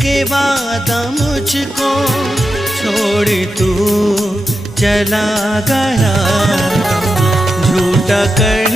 के वादा मुझको छोड़ तू चला गया। झूठा कर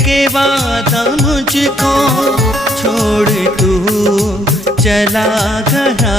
के वादा मुझको छोड़ तू चला गया।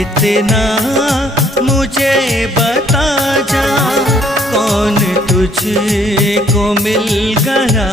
इतना मुझे बता जा, कौन तुझको मिल गया?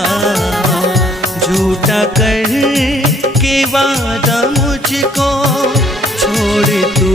झूठा कर के वादा मुझको छोड़ तू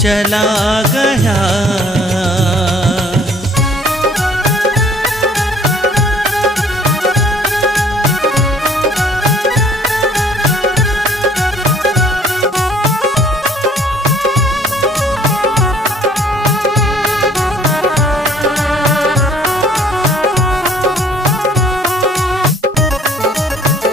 चला गया।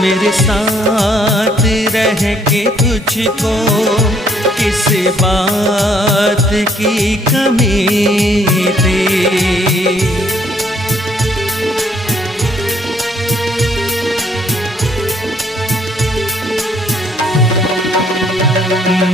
मेरे साथ रह के तुझको किस बात की कमी थी?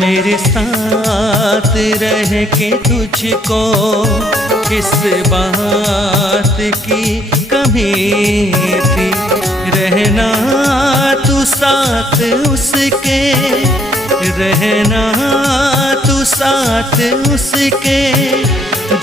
मेरे साथ रह के तुझको किस बात की कमी थी? रहना साथ उसके, रहना तू साथ उसके,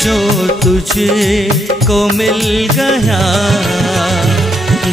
जो तुझे को मिल गया,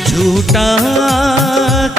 झूठा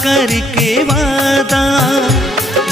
करके वादा,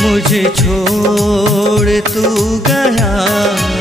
मुझे छोड़ तू गया।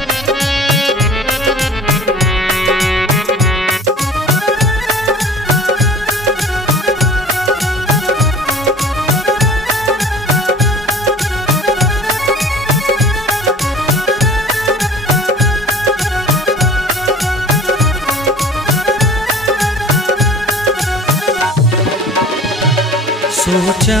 सोचा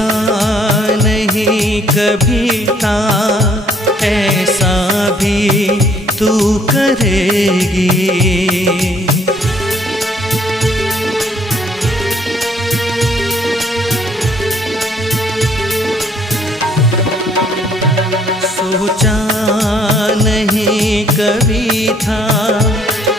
नहीं कभी था, ऐसा भी तू करेगी। सोचा नहीं कभी था,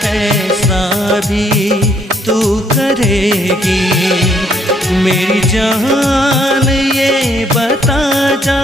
ऐसा भी तू करेगी। मेरी जान ये बता जा,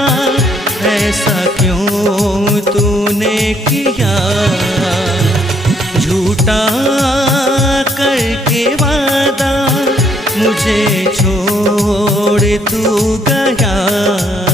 ऐसा क्यों तूने किया? झूठा करके वादा मुझे छोड़ तू गया।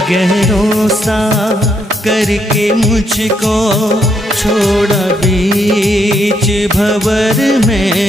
गहरों सा करके मुझको छोड़ा बीच भवर में।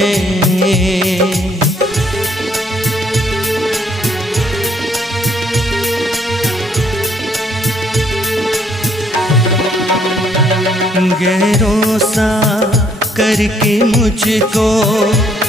गहरों सा करके मुझको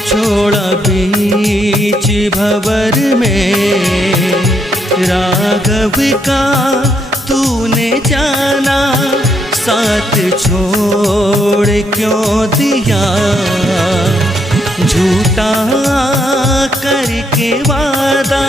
छोड़ा बीच भवर में। राघव का तूने जाना, साथ छोड़ क्यों दिया? झूठा करके वादा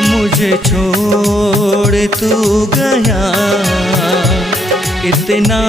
मुझे छोड़ तू गया। इतना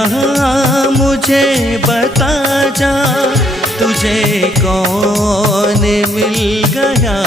मुझे बता जा, तुझे कौन मिल गया?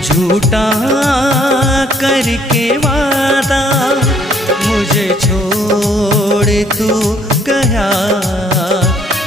झूठा करके वादा मुझे छोड़ तू गया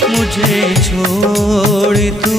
मुझे छोड़ तू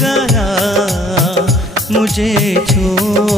गया मुझे छोड़